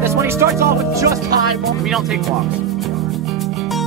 This one he starts off with just high. We don't take walks.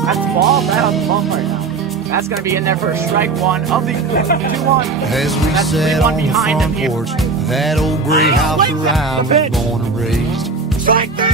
That's ball right on the bump right now. That's going to be in there for a strike one of the 2 1. As we That's sat one on the behind the front porch, that old gray ah, house where I was born and raised. Strike three!